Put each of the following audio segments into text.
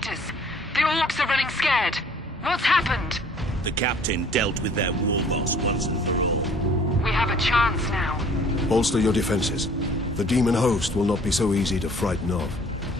Titus, the Orks are running scared. What's happened? The captain dealt with their war boss once and for all. We have a chance now. Bolster your defenses. The demon host will not be so easy to frighten off.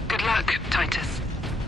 Good luck, Titus.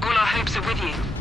All our hopes are with you.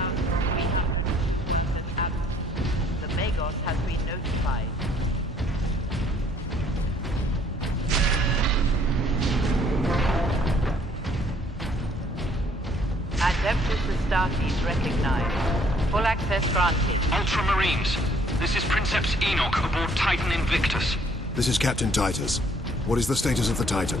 Access granted. Ultramarines, this is Princeps Enoch aboard Titan Invictus. This is Captain Titus. What is the status of the Titan?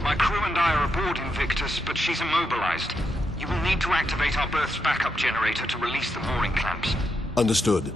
My crew and I are aboard Invictus, but she's immobilized. You will need to activate our berth's backup generator to release the mooring clamps. Understood.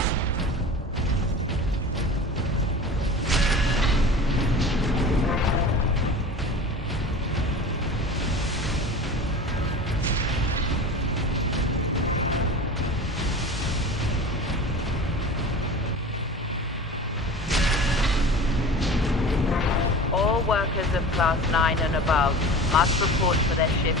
Class 9 and above must report for their shifts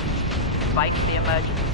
despite the emergency.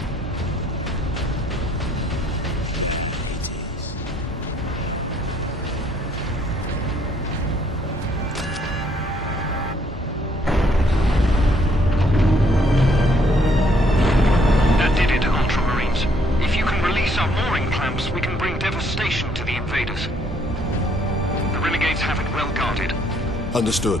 Understood.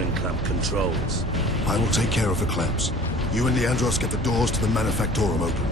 Us to the mooring clamp controls. I will take care of the clamps. You and Leandros get the doors to the Manufactorum open.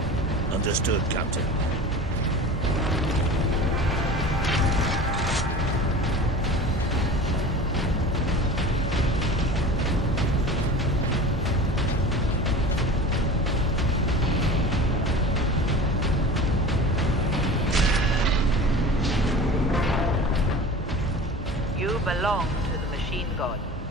Understood, Captain.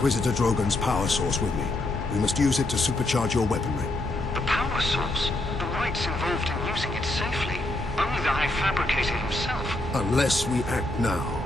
Inquisitor Drogan's power source with me. We must use it to supercharge your weaponry. The power source? The rites involved in using it safely. Only the High Fabricator himself. Unless we act now,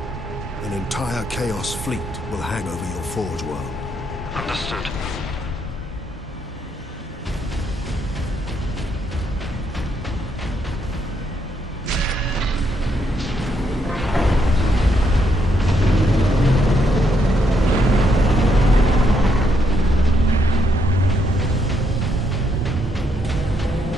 an entire Chaos fleet will hang over your forge world. Understood.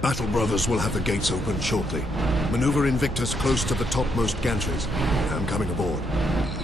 Battle brothers will have the gates open shortly. Maneuver Invictus close to the topmost gantries. I'm coming aboard.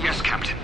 Yes, Captain.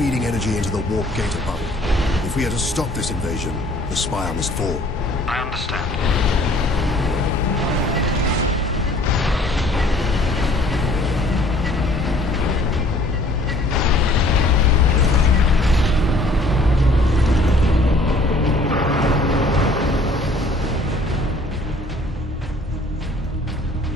Feeding energy into the warp gate above. If we are to stop this invasion, the spire must fall. I understand.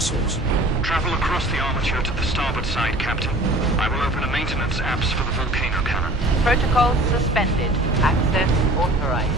I bring the power source? Travel across the armature to the starboard side, Captain. I will open a maintenance apps for the volcano cannon. Protocols suspended. Access authorized.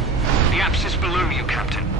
The apps is below you, Captain.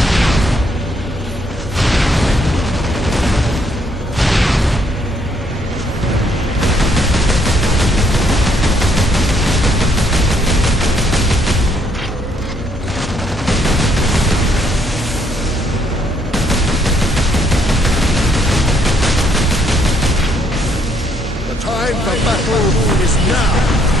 Time for battle is now!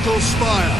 Orbital spire!